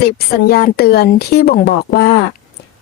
10 สัญญาณเตือนที่บ่งบอกว่า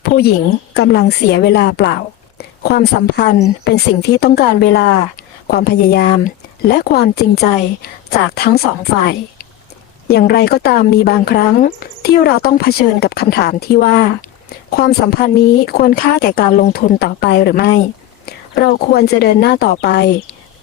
ผู้หญิงกำลังเสียเวลาเปล่า ความสัมพันธ์เป็นสิ่งที่ต้องการเวลา ความพยายาม และความจริงใจจากทั้งสองฝ่าย อย่างไรก็ตามมีบางครั้งที่เราต้องเผชิญกับคำถามที่ว่า ความสัมพันธ์นี้ควรค่าแก่การลงทุนต่อไปหรือไม่ เราควรจะเดินหน้าต่อไป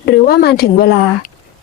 หรือว่ามันถึงเวลา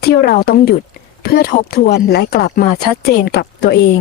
ที่เราต้องหยุดเพื่อทบทวนและกลับมาชัดเจนกับตัวเอง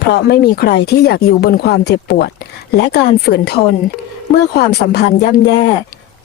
เพราะไม่มีใครที่อยากอยู่บนความเจ็บปวด และการฝืนทน เมื่อความสัมพันธ์ย่ำแย่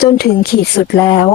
จนถึงขีดสุดแล้ว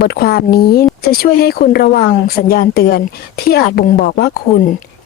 บทความนี้จะช่วยให้คุณระวังสัญญาณเตือนที่อาจบ่งบอกว่าคุณ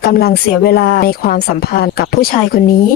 กำลังเสียเวลาในความสัมพันธ์กับผู้ชายคนนี้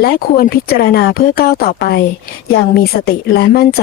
และควรพิจารณาเพื่อก้าวต่อไป อย่างมีสติและมั่นใจ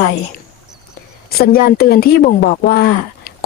สัญญาณเตือนที่บ่งบอกว่า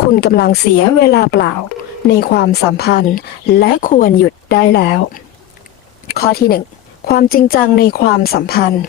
คุณกำลังเสียเวลาเปล่า ในความสัมพันธ์ และควรหยุดได้แล้ว ข้อที่หนึ่งความจริงจังในความสัมพันธ์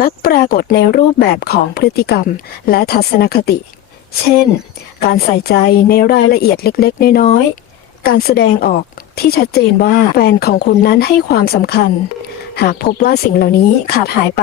มักปรากฏในรูปแบบของพฤติกรรมและทัศนคติ เช่น การใส่ใจในรายละเอียดเล็กๆ น้อยๆ การแสดงออกที่ชัดเจนว่าแฟนของคุณนั้นให้ความสำคัญ หากพบว่าสิ่งเหล่านี้ขาดหายไป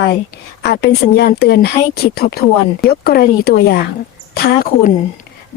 อาจเป็นสัญญาณเตือนให้คิดทบทวน ยกกรณีตัวอย่าง ถ้าคุณ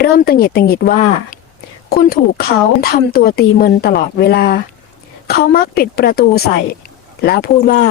เริ่มตังหิดตังหิดว่า คุณถูกเขาทำตัวตีมึนตลอดเวลา เขามักปิดประตูใส่ แล้วพูดว่า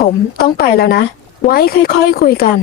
ผมต้องไปแล้วนะ ไว้ค่อยๆคุยกัน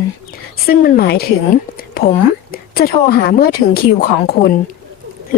ซึ่งมันหมายถึง ผมจะโทรหาเมื่อถึงคิวของคุณ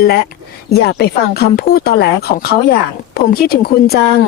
และอย่าไปฟังคำพูดตอแหลของเขาอย่าง ผมคิดถึงคุณจัง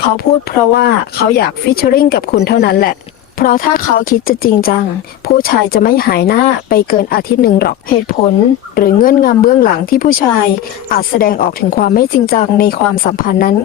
เขาพูดเพราะว่าเขาอยากฟิชเชอริงกับคุณเท่านั้นแหละ เพราะถ้าเขาคิดจะจริงจัง ผู้ชายจะไม่หายหน้าไปเกินอาทิตย์หนึ่งหรอกเหตุผล หรือเงื่อนงำเบื้องหลังที่ผู้ชายอาจแสดงออกถึงความไม่จริงจังในความสัมพันธ์นั้น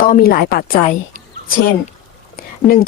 ก็มีหลายปัจจัย เช่น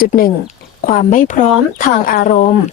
1.1 ความไม่พร้อมทางอารมณ์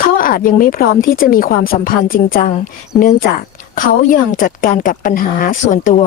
เขาอาจยังไม่พร้อมที่จะมีความสัมพันธ์จริงจัง เนื่องจากเขายังจัดการกับปัญหาส่วนตัว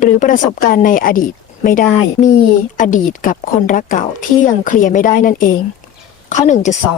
หรือประสบการณ์ในอดีตไม่ได้ มีอดีตกับคนรักเก่าที่ยังเคลียร์ไม่ได้นั่นเอง ข้อ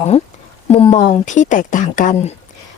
1.2 มุมมองที่แตกต่างกัน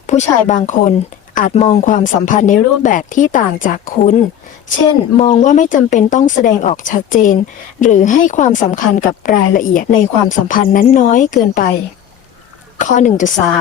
ผู้ชายบางคนอาจมองความสัมพันธ์ในรูปแบบที่ต่างจากคุณ เช่น มองว่าไม่จำเป็นต้องแสดงออกชัดเจน หรือให้ความสำคัญกับรายละเอียดในความสัมพันธ์นั้นน้อยเกินไป ข้อ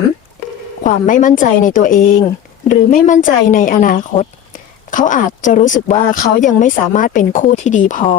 1.3 ความไม่มั่นใจในตัวเอง หรือไม่มั่นใจในอนาคต เขาอาจจะรู้สึกว่าเขายังไม่สามารถเป็นคู่ที่ดีพอ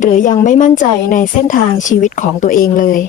หรือยังไม่มั่นใจในเส้นทางชีวิตของตัวเองเลย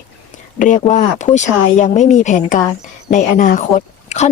เรียกว่าผู้ชายยังไม่มีแผนการในอนาคต ข้อ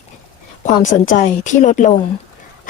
1.4 ความสนใจที่ลดลง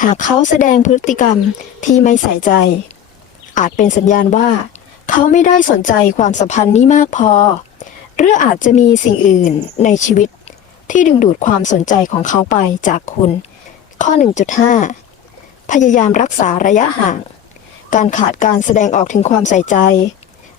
หากเขาแสดงพฤติกรรมที่ไม่ใส่ใจ อาจเป็นสัญญาณว่า เขาไม่ได้สนใจความสัมพันธ์นี้มากพอ หรืออาจจะมีสิ่งอื่นในชีวิต ที่ดึงดูดความสนใจของเขาไปจากคุณ ข้อ 1.5 พยายามรักษาระยะห่าง การขาดการแสดงออกถึงความใส่ใจ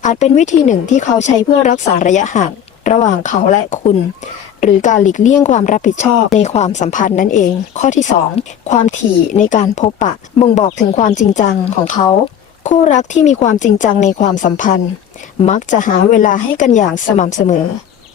อาจเป็นวิธีหนึ่งที่เขาใช้เพื่อรักษาระยะห่าง ระหว่างเขาและคุณ หรือการหลีกเลี่ยงความรับผิดชอบในความสัมพันธ์นั่นเอง ข้อที่ 2 ความถี่ในการพบปะ บ่งบอกถึงความจริงจังของเขา คู่รักที่มีความจริงจังในความสัมพันธ์ มักจะหาเวลาให้กันอย่างสม่ำเสมอ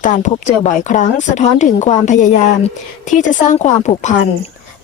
การพบเจอบ่อยครั้ง สะท้อนถึงความพยายาม ที่จะสร้างความผูกพัน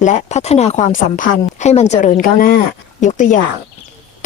และพัฒนาความสัมพันธ์ให้มันเจริญก้าวหน้า ยกตัวอย่าง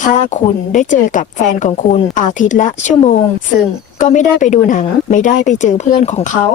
ถ้าคุณได้เจอกับแฟนของคุณอาทิตย์ละชั่วโมง ซึ่งก็ไม่ได้ไปดูหนัง ไม่ได้ไปเจอเพื่อนของเขา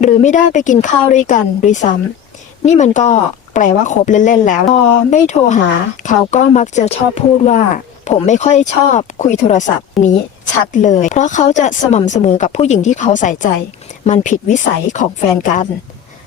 หรือไม่ได้ไปกินข้าวด้วยกันด้วยซ้ำนี่มันก็แปลว่าคบเล่นๆแล้ว พอไม่โทรหา เขาก็มักจะชอบพูดว่า ผมไม่ค่อยชอบคุยโทรศัพท์นี้ชัดเลย เพราะเขาจะสม่ำเสมอกับผู้หญิงที่เขาใส่ใจ มันผิดวิสัยของแฟนกัน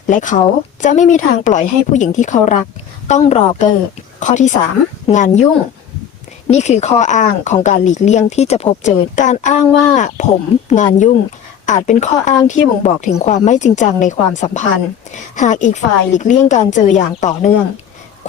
และเขาจะไม่มีทางปล่อยให้ผู้หญิงที่เขารัก ต้องรอเกอร์ข้อที่ 3 งานยุ่ง นี่คือข้ออ้างของการหลีกเลี่ยงที่จะพบเจอ การอ้างว่าผมงานยุ่ง อาจเป็นข้ออ้างที่บ่งบอกถึงความไม่จริงจังในความสัมพันธ์ หากอีกฝ่ายหลีกเลี่ยงการเจออย่างต่อเนื่อง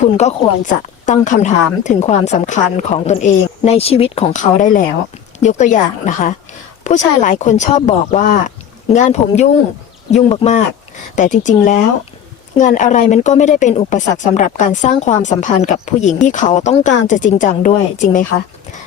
คุณก็ควรจะตั้งคำถามถึงความสำคัญของตนเองในชีวิตของเขาได้แล้ว ยกตัวอย่างนะคะ ผู้ชายหลายคนชอบบอกว่า งานผมยุ่งยุ่งมากๆ แต่จริงๆแล้ว งานอะไรมันก็ไม่ได้เป็นอุปสรรคสำหรับการสร้างความสัมพันธ์กับผู้หญิงที่เขาต้องการจะจริงจังด้วยจริงไหมคะ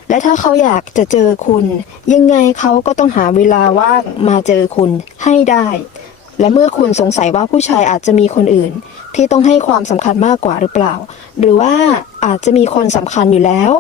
และถ้าเขาอยากจะเจอคุณ ยังไงเขาก็ต้องหาเวลาว่างมาเจอคุณให้ได้ และเมื่อคุณสงสัยว่าผู้ชายอาจจะมีคนอื่น ที่ต้องให้ความสำคัญมากกว่าหรือเปล่า หรือว่าอาจจะมีคนสำคัญอยู่แล้ว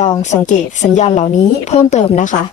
ลองสังเกตสัญญาณเหล่านี้เพิ่มเติมนะคะ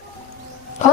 ข้อ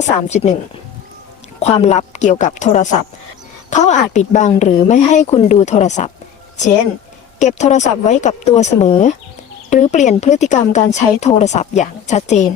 3.1 ความลับเกี่ยวกับโทรศัพท์ เขาอาจปิดบังหรือไม่ให้คุณดูโทรศัพท์ เช่น เก็บโทรศัพท์ไว้กับตัวเสมอ หรือเปลี่ยนพฤติกรรมการใช้โทรศัพท์อย่างชัดเจน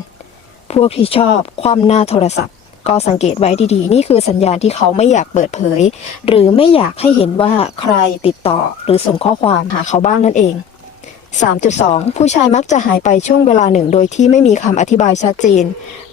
พวกที่ชอบความหน้าโทรศัพท์ ก็สังเกตไว้ดีๆ นี่คือสัญญาณที่เขาไม่อยากเปิดเผย หรือไม่อยากให้เห็นว่าใครติดต่อหรือส่งข้อความหาเขาบ้างนั่นเอง 3.2 ผู้ชายมักจะหายไปช่วงเวลาหนึ่ง โดยที่ไม่มีคำอธิบายชัดเจน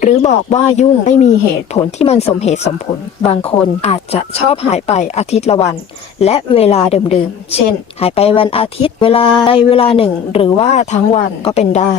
หรือบอกว่ายุ่งไม่มีเหตุผลที่มันสมเหตุสมผล บางคนอาจจะชอบหายไปอาทิตย์ละวัน และเวลาเดิมๆ เช่น หายไปวันอาทิตย์ เวลาใดเวลาหนึ่ง หรือว่าทั้งวันก็เป็นได้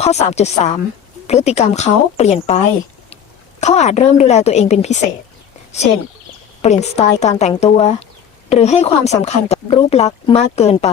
ข้อ 3.3 พฤติกรรมเขาเปลี่ยนไป เขาอาจเริ่มดูแลตัวเองเป็นพิเศษ เช่น เปลี่ยนสไตล์การแต่งตัว หรือให้ความสำคัญกับรูปลักษณ์มากเกินไป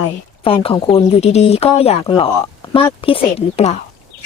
แฟนของคุณอยู่ดีๆ ก็อยากหล่อมากพิเศษหรือเปล่า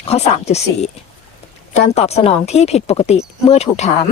ข้อ 3.4 การตอบสนองที่ผิดปกติเมื่อถูกถาม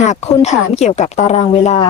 หากคุณถามเกี่ยวกับตารางเวลา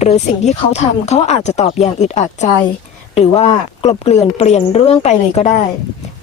หรือสิ่งที่เขาทำเขาอาจจะตอบอย่างอึดอัดใจ หรือว่ากลบเกลื่อนเปลี่ยนเรื่องไปเลยก็ได้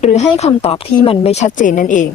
หรือให้คำตอบที่มันไม่ชัดเจนนั่นเอง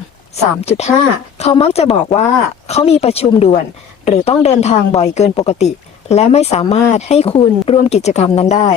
3.5 เขามักจะบอกว่าเขามีประชุมด่วน หรือต้องเดินทางบ่อยเกินปกติ และไม่สามารถให้คุณร่วมกิจกรรมนั้นได้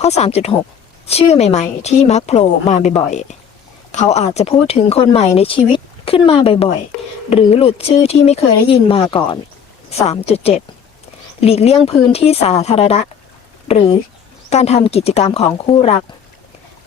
ข้อ 3.6 ชื่อใหม่ ๆ ที่มักโผล่มาบ่อยๆ เขาอาจจะพูดถึงคนใหม่ในชีวิตขึ้นมาบ่อยๆ หรือหลุดชื่อที่ไม่เคยได้ยินมาก่อน 3.7 หลีกเลี่ยงพื้นที่สาธารณะ หรือการทำกิจกรรมของคู่รัก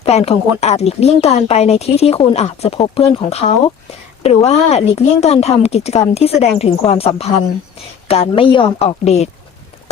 แฟนของคุณอาจหลีกเลี่ยงการไปในที่ที่คุณอาจจะพบเพื่อนของเขา หรือว่าหลีกเลี่ยงการทำกิจกรรมที่แสดงถึงความสัมพันธ์ การไม่ยอมออกเดท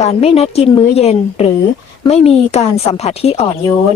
การไม่นัดกินมื้อเย็น หรือไม่มีการสัมผัสที่อ่อนโยน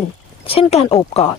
เช่นการโอบกอด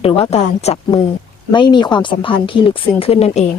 หรือว่าการจับมือไม่มีความสัมพันธ์ที่ลึกซึ้งขึ้นนั่นเอง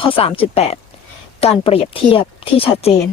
ข้อ 3.8 การเปรียบเทียบที่ชัดเจน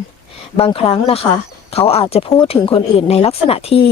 บางครั้งนะคะเขาอาจจะพูดถึงคนอื่นในลักษณะที่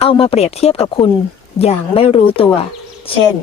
เอามาเปรียบเทียบกับคุณอย่างไม่รู้ตัว เช่น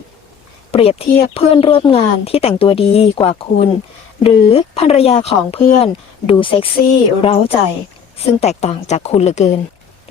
เปรียบเทียบเพื่อนร่วมงานที่แต่งตัวดีกว่าคุณ หรือภรรยาของเพื่อนดูเซ็กซี่เร้าใจ ซึ่งแตกต่างจากคุณเหลือเกิน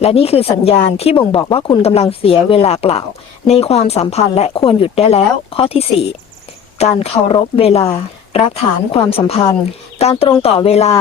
และนี่คือสัญญาณที่บ่งบอกว่าคุณกำลังเสียเวลาเปล่า ในความสัมพันธ์และควรหยุดได้แล้ว ข้อที่ 4 การเคารพเวลา รักฐานความสัมพันธ์ การตรงต่อเวลา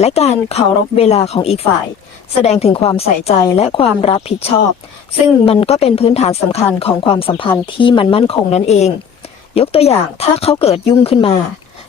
และการเคารพเวลาของอีกฝ่าย แสดงถึงความใส่ใจและความรับผิดชอบ ซึ่งมันก็เป็นพื้นฐานสำคัญของความสัมพันธ์ที่มันมั่นคงนั่นเอง ยกตัวอย่างถ้าเขาเกิดยุ่งขึ้นมา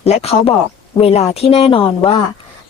และเขาบอกเวลาที่แน่นอนว่า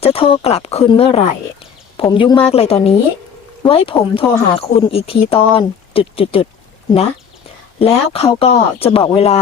จะโทรกลับคุณเมื่อไหร่ ผมยุ่งมากเลยตอนนี้ ไว้ผมโทรหาคุณอีกทีตอนจุดๆๆนะ แล้วเขาก็จะบอกเวลา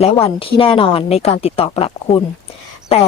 และวันที่แน่นอนในการติดต่อกลับคุณ แต่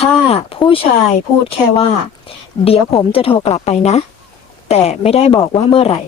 ถ้าผู้ชายพูดแค่ว่า เดี๋ยวผมจะโทรกลับไปนะ แต่ไม่ได้บอกว่าเมื่อไหร่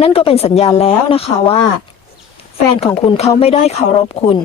นั่นก็เป็นสัญญาณแล้วนะคะว่า แฟนของคุณเขาไม่ได้เคารพคุณ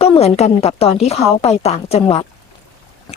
ก็เหมือนกันกับตอนที่เขาไปต่างจังหวัด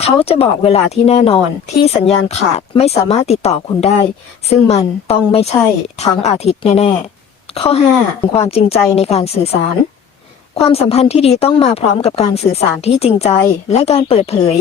เขาจะบอกเวลาที่แน่นอนที่สัญญาณขาดไม่สามารถติดต่อคุณได้ ซึ่งมันต้องไม่ใช่ทั้งอาทิตย์แน่ ๆ ข้อ 5 ความจริงใจในการสื่อสาร ความสัมพันธ์ที่ดีต้องมาพร้อมกับการสื่อสารที่จริงใจและการเปิดเผย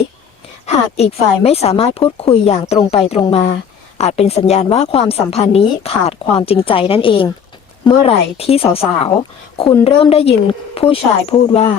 หากอีกฝ่ายไม่สามารถพูดคุยอย่างตรงไปตรงมา อาจเป็นสัญญาณว่าความสัมพันธ์นี้ขาดความจริงใจนั่นเอง เมื่อไหร่ที่สาวๆ คุณเริ่มได้ยินผู้ชายพูดว่า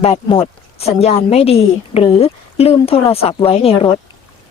แบตหมด สัญญาณไม่ดี หรือลืมโทรศัพท์ไว้ในรถ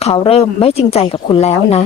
เขาเริ่มไม่จริงใจกับคุณแล้วนะ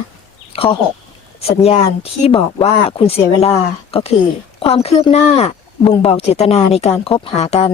ข้อ 6 สัญญาณที่บอกว่าคุณเสียเวลาก็คือ ความคืบหน้าบ่งบอกเจตนาในการคบหากัน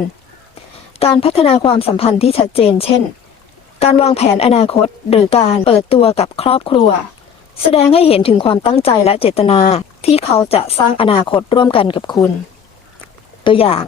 การพัฒนาความสัมพันธ์ที่ชัดเจน เช่น การวางแผนอนาคต หรือการเปิดตัวกับครอบครัว แสดงให้เห็นถึงความตั้งใจและเจตนาที่เขาจะสร้างอนาคตร่วมกันกับคุณ ตัวอย่าง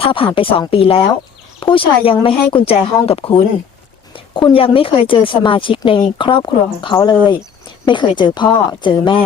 ถ้าผ่านไปสองปีแล้ว ผู้ชายยังไม่ให้กุญแจห้องกับคุณ คุณยังไม่เคยเจอสมาชิกในครอบครัวของเขาเลย ไม่เคยเจอพ่อ เจอแม่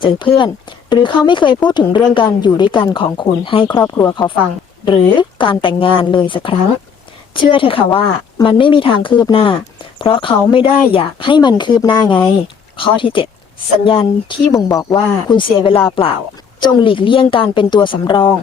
เจอเพื่อน หรือเขาไม่เคยพูดถึงเรื่องการอยู่ด้วยกันของคุณให้ครอบครัวเขาฟัง หรือการแต่งงานเลยสักครั้ง เชื่อเถอะค่ะว่ามันไม่มีทางคืบหน้า เพราะเขาไม่ได้อยากให้มันคืบหน้าไง ข้อที่ 7 สัญญาณที่บ่งบอกว่าคุณเสียเวลาเปล่า จงหลีกเลี่ยงการเป็นตัวสำรอง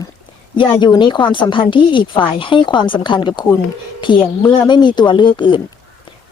อย่าอยู่ในความสัมพันธ์ที่อีกฝ่ายให้ความสำคัญกับคุณ เพียงเมื่อไม่มีตัวเลือกอื่น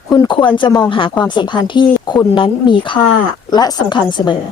คุณควรจะมองหาความสัมพันธ์ที่คุณนั้นมีค่าและสำคัญเสมอ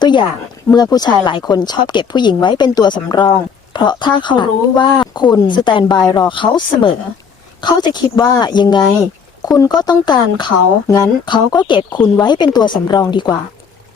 ตัวอย่างเมื่อผู้ชายหลายคนชอบเก็บผู้หญิงไว้เป็นตัวสำรอง เพราะถ้าเขารู้ว่าคุณสแตนบายรอเขาเสมอ เขาจะคิดว่ายังไง คุณก็ต้องการเขา งั้นเขาก็เก็บคุณไว้เป็นตัวสำรองดีกว่า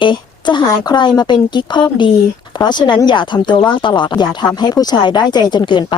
เอ๊ะ จะหาใครมาเป็นกิ๊กเพิ่มดี เพราะฉะนั้นอย่าทำตัวว่างตลอด อย่าทำให้ผู้ชายได้ใจจนเกินไป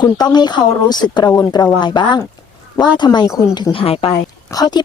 คุณต้องให้เขารู้สึกกระวนกระวายบ้าง ว่าทำไมคุณถึงหายไป ข้อที่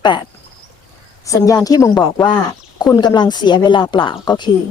8 สัญญาณที่บ่งบอกว่า คุณกำลังเสียเวลาเปล่าก็คือ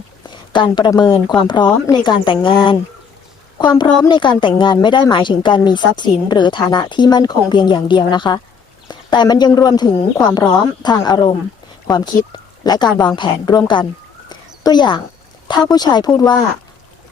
การประเมินความพร้อมในการแต่งงาน ความพร้อมในการแต่งงานไม่ได้หมายถึงการมีทรัพย์สินหรือฐานะที่มั่นคงเพียงอย่างเดียวนะคะ แต่มันยังรวมถึงความพร้อมทางอารมณ์ ความคิด และการวางแผนร่วมกัน ตัวอย่างถ้าผู้ชายพูดว่า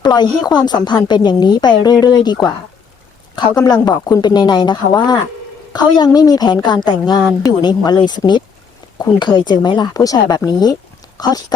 ปล่อยให้ความสัมพันธ์เป็นอย่างนี้ไปเรื่อยๆ ดีกว่า เขากำลังบอกคุณเป็นในๆนะคะว่า เขายังไม่มีแผนการแต่งงานอยู่ในหัวเลยสักนิด คุณเคยเจอไหมล่ะ ผู้ชายแบบนี้ ข้อที่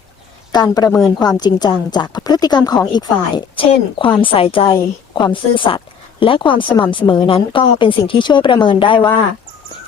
9 การประเมินความจริงจังจากพฤติกรรมของอีกฝ่าย เช่น ความใส่ใจ ความซื่อสัตย์และความสม่ำเสมอนั้นก็เป็นสิ่งที่ช่วยประเมินได้ว่า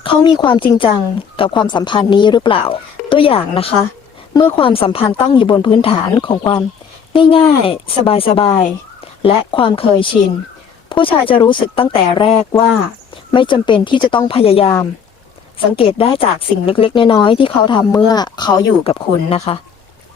เขามีความจริงจังกับความสัมพันธ์นี้หรือเปล่า ตัวอย่างนะคะ เมื่อความสัมพันธ์ตั้งอยู่บนพื้นฐานของความง่ายๆ สบายๆ และความเคยชิน ผู้ชายจะรู้สึกตั้งแต่แรกว่า ไม่จำเป็นที่จะต้องพยายาม สังเกตได้จากสิ่งเล็กๆ น้อยๆ ที่เขาทำเมื่อเขาอยู่กับคุณนะคะ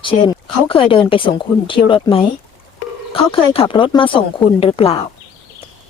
เช่น เขาเคยเดินไปส่งคุณที่รถไหม เขาเคยขับรถมาส่งคุณหรือเปล่า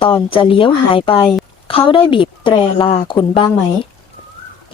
ตอนจะเลี้ยวหายไป เขาได้บีบแตรลาคุณบ้างไหม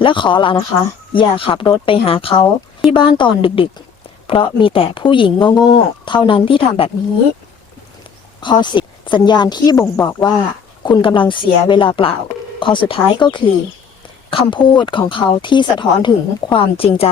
และขอละนะคะ อย่าขับรถไปหาเขาที่บ้านตอนดึกๆ เพราะมีแต่ผู้หญิงโง่ๆเท่านั้นที่ทำแบบนี้ ข้อ10สัญญาณที่บ่งบอกว่า คุณกำลังเสียเวลาเปล่า ข้อสุดท้ายก็คือคำพูดของเขาที่สะท้อนถึงความจริงใจ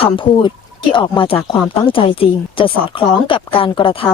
คำพูดที่ออกมาจากความตั้งใจจริง จะสอดคล้องกับการกระท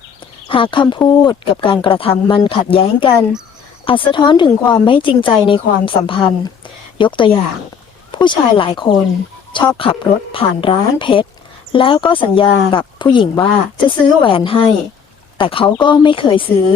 ำหากคำพูดกับการกระทำมันขัดแย้งกัน อาจสะท้อนถึงความไม่จริงใจในความสัมพันธ์ ยกตัวอย่าง ผู้ชายหลายคนชอบขับรถผ่านร้านเพชร แล้วก็สัญญากับผู้หญิงว่าจะซื้อแหวนให้ แต่เขาก็ไม่เคยซื้อ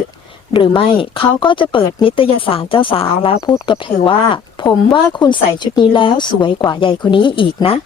หรือไม่เขาก็จะเปิดนิตยสารเจ้าสาวแล้วพูดกับเธอว่า ผมว่าคุณใส่ชุดนี้แล้วสวยกว่าใหญ่คนนี้อีกนะ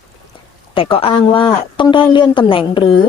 แต่ก็อ้างว่าต้องได้เลื่อนตำแหน่งหรือ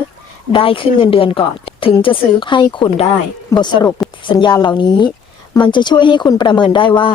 ได้ขึ้นเงินเดือนก่อน ถึงจะซื้อให้คุณได้ บทสรุปสัญญาเหล่านี้ มันจะช่วยให้คุณประเมินได้ว่า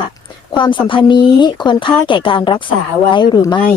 ความสัมพันธ์นี้ควรค่าแก่การรักษาไว้หรือไม่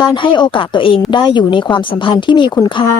การให้โอกาสตัวเองได้อยู่ในความสัมพันธ์ที่มีคุณค่า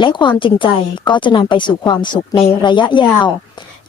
และความจริงใจก็จะนำไปสู่ความสุขในระยะยาว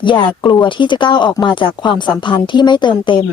อย่ากลัวที่จะก้าวออกมาจากความสัมพันธ์ที่ไม่เติมเต็ม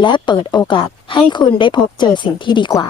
และเปิดโอกาสให้คุณได้พบเจอสิ่งที่ดีกว่า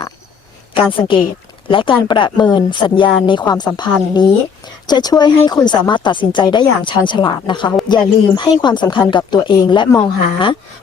การสังเกต และการประเมินสัญญาณในความสัมพันธ์นี้ จะช่วยให้คุณสามารถตัดสินใจได้อย่างชาญฉลาดนะคะ อย่าลืมให้ความสำคัญกับตัวเองและมองหา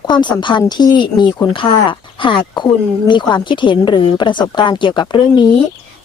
ความสัมพันธ์ที่มีคุณค่า หากคุณมีความคิดเห็นหรือประสบการณ์เกี่ยวกับเรื่องนี้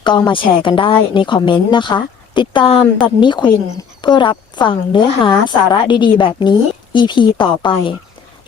ก็มาแชร์กันได้ในคอมเมนต์นะคะ ติดตามดันนี่ควินเพื่อรับฟังเนื้อหาสาระดีๆ แบบนี้ EP ต่อไป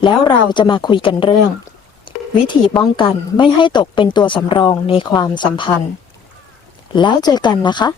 แล้วเราจะมาคุยกันเรื่อง วิธีป้องกันไม่ให้ตกเป็นตัวสำรองในความสัมพันธ์ แล้วเจอกันนะคะ